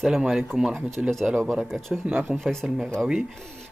السلام عليكم ورحمة الله تعالى وبركاته. معكم فيصل مغاوي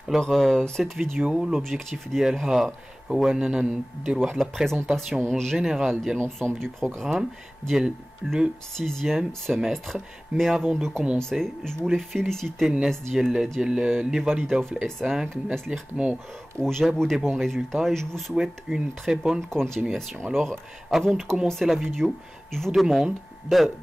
الوغ سيت فيديو لوبجيكتيف ديالها هو اننا ندير واحد لا بريزونطاسيون générale ديال l'ensemble du programme ديال le sixième semestre. Mais avant de commencer, je voulais féliciter الناس ديال ديال اللي فاليداو في الاس 5 الناس اللي خدموا وجابوا des bons résultats et je vous souhaite une très bonne continuation. Alors avant de commencer la vidéo, je vous demande de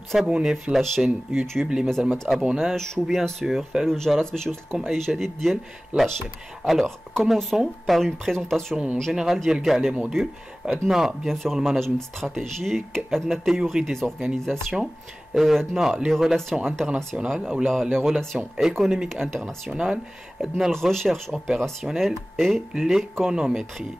s'abonner à la chaîne YouTube اللي مازال ما تابوناش و bien sûr فعلوا الجرس باش يوصلكم اي جديد ديال la chaîne. Alors, commençons par une présentation générale ديال كاع les modules. عندنا bien sûr le management stratégique, عندنا théorie des organisations, عندنا les relations internationales ou la, les relations économiques internationales, عندنا la recherche opérationnelle et l'économétrie.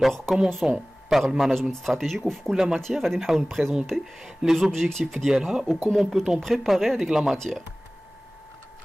Alors, commençons par le management stratégique ou la matière غادي نحاول présenter les objectifs ديالها ou comment peut-on préparer avec la matière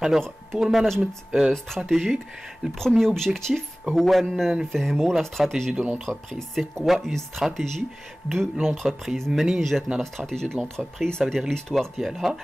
Alors, pour le management euh, stratégique, le premier objectif, c'est la stratégie de l'entreprise. C'est quoi une stratégie de l'entreprise? Meni la stratégie de l'entreprise, ça veut dire l'histoire d'Yelha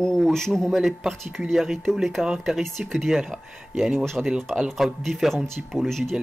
وشنو هما لي بارتيكولاريتي ولي كاركتيرستيك ديالها يعني واش غادي نلقاو ديفيرون تيبولوجي ديال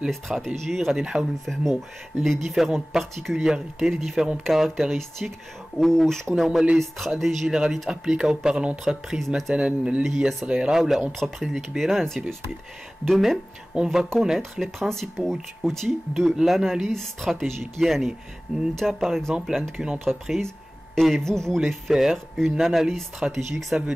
لي استراتيجي غادي نحاولوا نفهموا لي ديفيرون بارتيكولاريتي لي ديفيرون كاركتيرستيك وشكون هما لي استراتيجي اللي غادي تابليكاو باغ لونتربريز مثلا اللي هي صغيره ولا اونتربريز اللي كبيره انسي دو سويت دو ميم اون فا كونيتر لي برينسيبال اوتي دو لاناليز ستراتيجيك يعني انت باغ اكزومبل عندك اون انتربريز et vous voulez faire une analyse stratégique, ça veut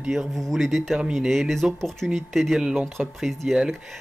dire vous voulez déterminer les opportunités de l'entreprise,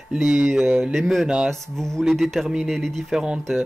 les, euh, les menaces, vous voulez déterminer les différents euh,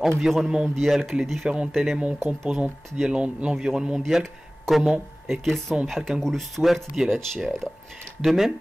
environnements, les différents éléments composants de l'environnement, comment et quels sont le De même,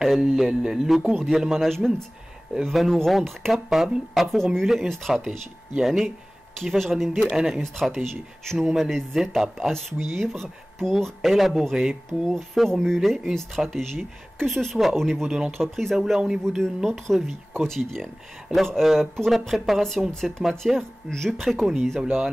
le, cours de management va nous rendre capables à formuler une stratégie. Yani, كيفاش غادي ندير انا اون استراتيجي شنو هما لي زيتاب ا سويفر pour élaborer, pour formuler une stratégie, que ce soit au niveau de l'entreprise ou là au niveau de notre vie quotidienne. Alors, euh, pour la préparation de cette matière, je préconise, ou là,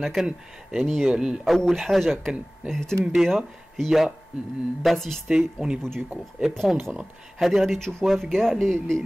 il y a d'assister au niveau du cours et prendre note. C'est-à-dire que tu vois les, les,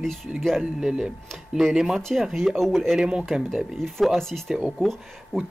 les, les matières, il y a l'élément Il faut assister au cours ou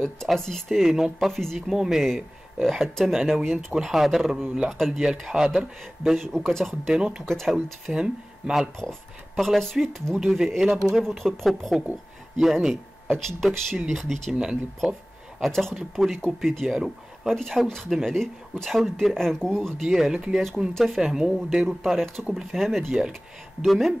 assister non pas physiquement mais حتى معنويا تكون حاضر العقل ديالك حاضر باش وكتاخذ دي نوت وكتحاول تفهم مع البروف. باغ لا سويت فو دوفي élaborer votre propre cours. يعني غتشد داكشي اللي خديتي من عند البروف. غتاخذ البوليكوبي ديالو غادي تحاول تخدم عليه وتحاول دير ان كور ديالك اللي غتكون انت فاهمو ودايرو بطريقتك وبالفهامة ديالك. دو ميم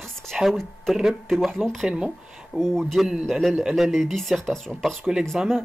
خاصك تحاول تدرب دير واحد لونطرينمون وديال على على لي ديسيرتاسيون باسكو ليكزامان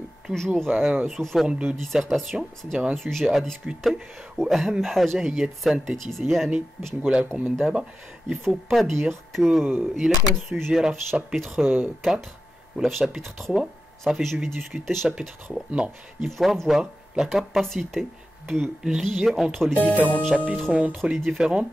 toujours euh, sous forme de dissertation c'est-à-dire un sujet à discuter واهم حاجة هي تسانتيتيزي يعني باش نقولها لكم من دابا il faut pas dire que il a qu'un sujet راه في chapitre 4 ou le chapitre 3, ça fait je vais discuter chapitre 3. Non, il faut avoir la capacité de lier entre les différents chapitres, entre les différents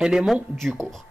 éléments du cours.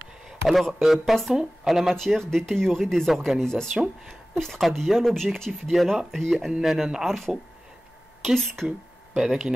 Alors, euh, passons à la matière des théories des organisations. L'objectif d'Yala est qu'est-ce que,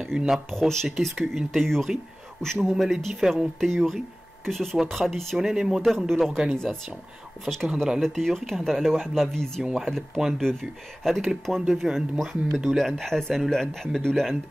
une approche, qu'est-ce qu'une théorie, ou les différentes théories que ce soit traditionnel et moderne de l'organisation وفاش كنهضر على تيوري كنهضر على واحد لا فيزيون واحد البوان دو فيو هذيك البوان دو فيو عند محمد ولا عند حسن ولا عند حمد ولا عند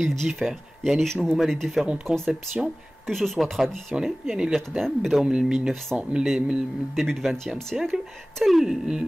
il diffère يعني شنو هما لي ديفيرونت كونسيبسيون que ce soit traditionnel يعني اللي قدام بداو من 1900 من من الديبي دو 20e siècle حتى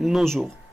nos jours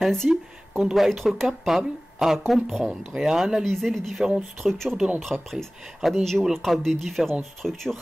ainsi qu'on doit être capable à comprendre et à analyser les différentes structures de l'entreprise. des différentes structures,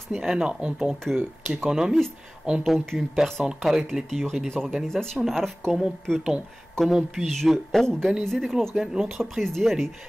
en tant qu'économiste, en tant qu'une personne qui les théories des organisations, comment peut-on, comment puis-je organiser l'entreprise d'y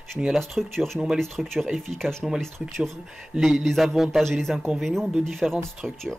Je n'ai la structure, je n'ai les structures efficaces, je n'ai les structures, les avantages et les inconvénients de différentes structures.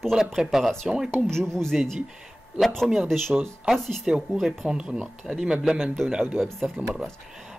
Pour la préparation, et comme je vous ai dit, la première des choses, assister au cours et prendre note.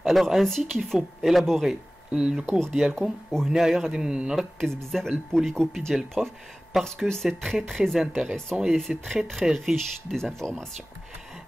Alors ainsi qu'il faut élaborer le cours ديالكم وهنايا غادي نركز بزاف على البوليكوبي ديال البروف parce que c'est très très intéressant et c'est très très riche des informations.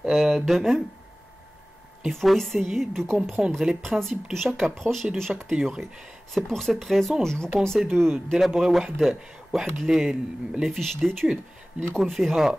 Euh, de même, il faut essayer de comprendre les principes de chaque approche et de chaque théorie. C'est pour cette raison, je vous conseille d'élaborer les, les fiches d'études اللي يكون فيها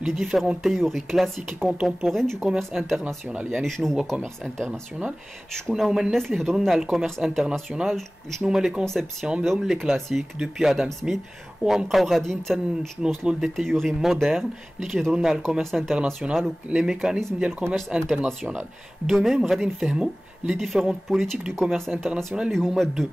les différentes théories classiques et contemporaines du commerce international يعني شنو هو commerce international شكون هما الناس اللي هضروا لنا على الكوميرس انترناسيونال شنو هما لي كونسيبسيون بداو من لي كلاسيك دوبي ادم سميث وغنبقاو غاديين حتى نوصلوا لدي تيوري مودرن اللي كيهضروا لنا على الكوميرس انترناسيونال ولي ميكانيزم ديال الكوميرس انترناسيونال دو ميم غادي نفهموا لي ديفيرونت بوليتيك دو كوميرس انترناسيونال اللي هما دو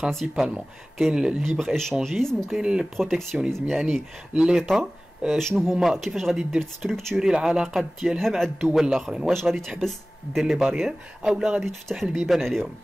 principalement كاين الليبر ايشونجيزم وكاين البروتكسيونيزم يعني ليطا شنو هما كيفاش غادي دير ستركتوري العلاقات ديالها مع الدول الآخرين؟ واش غادي تحبس دير لي بارير أو لا غادي تفتح البيبان عليهم؟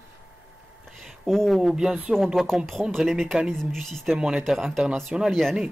و بيان سور اون دوا كومبروندر لي ميكانيزم دو سيستيم مونيتير انترناسيونال يعني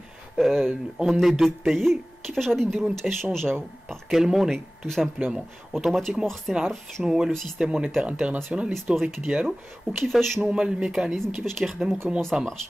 اون اي دو بيي كيفاش غادي نديرو نتاشونجاو باغ كيل موني تو سامبلومون اوتوماتيكمون خصني نعرف شنو هو لو سيستيم مونيتير انترناسيونال ليستوريك ديالو وكيفاش شنو هما الميكانيزم كيفاش كيخدم وكومون سا مارش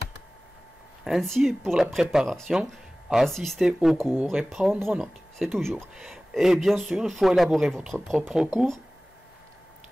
ainsi pour la préparation assister au cours et prendre note. C'est toujours. Et bien sûr, il faut élaborer votre propre cours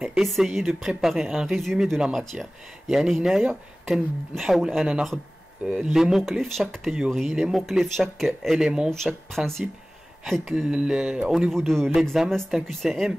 et essayer de préparer un résumé de la matière. يعني هنايا كنحاول انا ناخذ les mots clés de chaque théorie, les mots clés de chaque élément, chaque principe. Au niveau de l'examen, c'est un QCM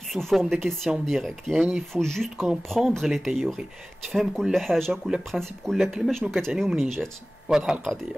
sous forme de questions directes. يعني il faut juste comprendre les théories. تفهم كل حاجة كل principe كل كلمة شنو كتعني ومنين جات. واضحة القضية.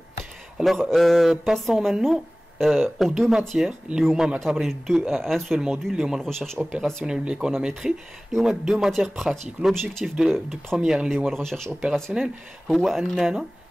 alors, euh, passons maintenant euh, aux deux matières, les deux, un seul module, les recherche opérationnelle ou l'économétrie, les deux matières pratiques. L'objectif de, de première, les recherche opérationnelle, c'est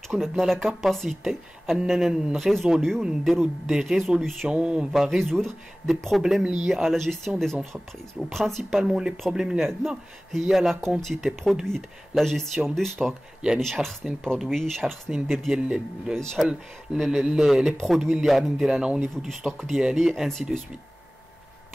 تكون عندنا لا كاباسيتي اننا نريزوليو نديرو دي ريزولوسيون on va résoudre des problèmes liés à la gestion des entreprises ou principalement les problèmes اللي عندنا هي لا كونتيتي برودويت لا جيستيون دو ستوك يعني شحال خصني نبرودوي شحال خصني ندير ديال شحال لي برودوي اللي غادي ندير انا au niveau du stock ديالي ainsi de suite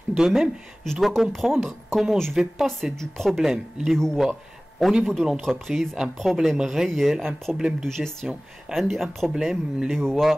De même, je dois comprendre comment je vais passer du problème اللي هو au niveau de l'entreprise, un problème réel, un problème de gestion. Un problème, euh,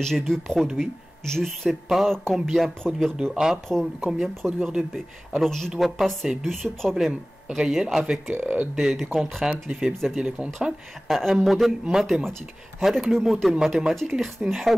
j'ai deux produits, je ne sais pas combien produire de A, combien produire de B. Alors je dois passer de ce problème réel avec euh, des, contraintes, les faits les contraintes, à un modèle mathématique. Avec le modèle mathématique,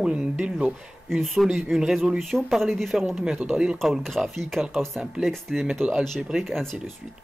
une, une résolution par les différentes méthodes. Le graphique, le simplex, les méthodes algébriques, ainsi de suite.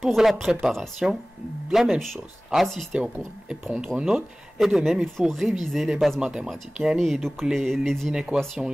Pour la préparation, la même chose. Assister au cours et prendre note. Et de même, il faut réviser les bases mathématiques. donc les, les inéquations,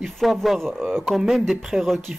il faut avoir euh, quand même des prérequis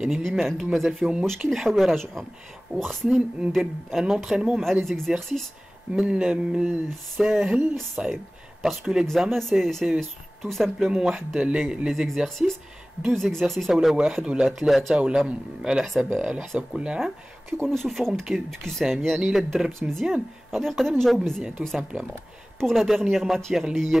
يعني اللي ما عنده مازال فيهم مشكل يحاول يراجعهم وخصني ندير ان انطرينمون مع لي زيكزارسيس من من الساهل للصعيب باسكو ليكزامان سي سي تو سامبلومون واحد لي زيكزارسيس دو زيكزارسيس ولا واحد ولا ثلاثه ولا على حساب على حساب كل عام كيكونوا سو فورم دو كيسام يعني الا تدربت مزيان غادي نقدر نجاوب مزيان تو سامبلومون بور لا ديرنيير ماتيير اللي هي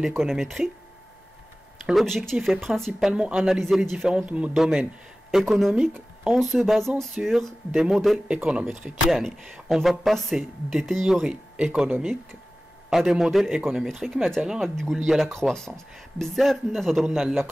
ليكونوميتري L'objectif est principalement analyser les différents domaines économiques en se basant sur des modèles économétriques. Yani, on va passer des théories économiques à des modèles économétriques مثلا غادي تقول لي لا كرواسونس بزاف الناس هضروا لنا على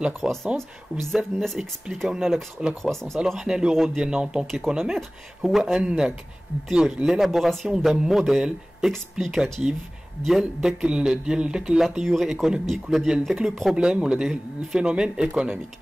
لا كرواسونس وبزاف الناس اكسبليكاو لنا لا كرواسونس الوغ حنا لو رول ديالنا اون طون كيكونومتر هو انك دير ليلابوراسيون دان موديل اكسبليكاتيف ديال داك ديال داك لا تيوري ايكونوميك ولا ديال داك لو بروبليم ولا ديال الفينومين ايكونوميك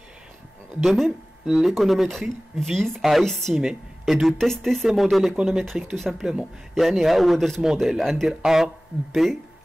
دو ميم l'économétrie vise à estimer et de tester ces modèles économétriques tout simplement. يعني ها هو درت موديل عندي A B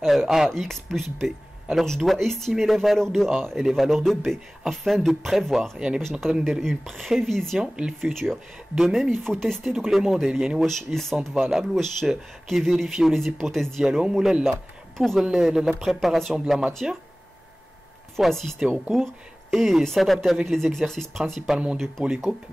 A X plus B. Alors je dois estimer les valeurs de A et les valeurs de B afin de prévoir يعني باش نقدر ندير une prévision le futur. De même il faut tester donc les modèles يعني واش ils sont valables واش كيفيريفيو les hypothèses ديالهم ولا لا. Pour la préparation de la matière, il faut assister au cours et s'adapter avec les exercices principalement du polycope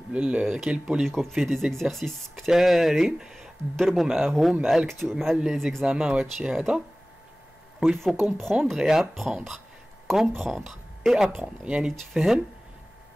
qui le polycope fait des exercices كثارين ضربوا معاهم مع مع les examens وهادشي هذا où il faut comprendre et apprendre comprendre et apprendre يعني تفهم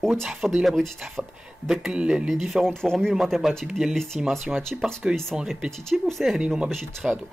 وتحفظ الا بغيتي تحفظ داك لي ديفيرونت فورمول ماتيماتيك ديال ليستيماسيون هادشي باسكو ils sont répétitifs وساهلين هما باش يتخادوا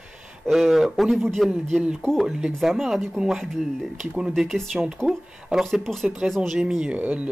au niveau ديال cours l'examen غادي يكون واحد كيكونوا des questions de cours alors c'est pour cette raison j'ai mis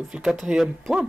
في le quatrième point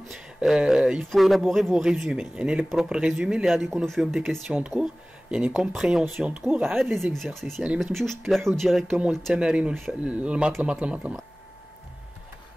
il faut élaborer vos résumés يعني les propres résumés اللي غادي يكونوا فيهم des questions de cours يعني compréhension de cours عاد les exercices يعني ما تمشيوش تلاحوا directement التمارين والمات المات المات المات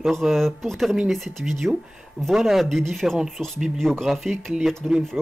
alors, euh, pour terminer cette vidéo, voilà des différentes sources bibliographiques qui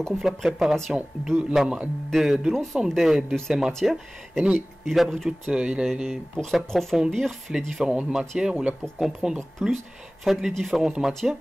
pour la préparation de l'ensemble de, ces matières. Et il abrite tout, euh, il est, pour s'approfondir les différentes matières ou là pour comprendre plus faites les différentes matières.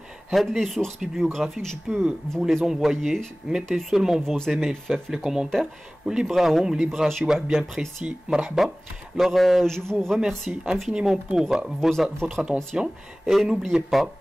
Les sources bibliographiques, je peux vous les envoyer. Mettez seulement vos emails, faites les commentaires. Ou libraum, libra bien précis, marhaba. Alors, euh, je vous remercie infiniment pour votre attention. Et n'oubliez pas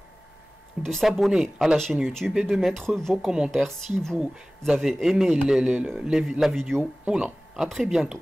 de s'abonner à la chaîne YouTube et de mettre vos commentaires si vous avez aimé la vidéo ou non. A très bientôt.